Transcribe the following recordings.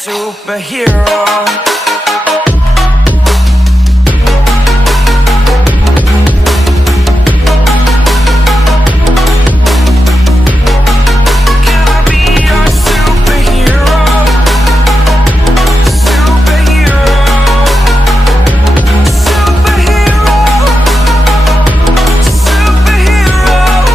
superhero.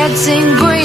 getting green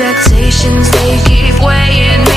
expectations, they keep weighing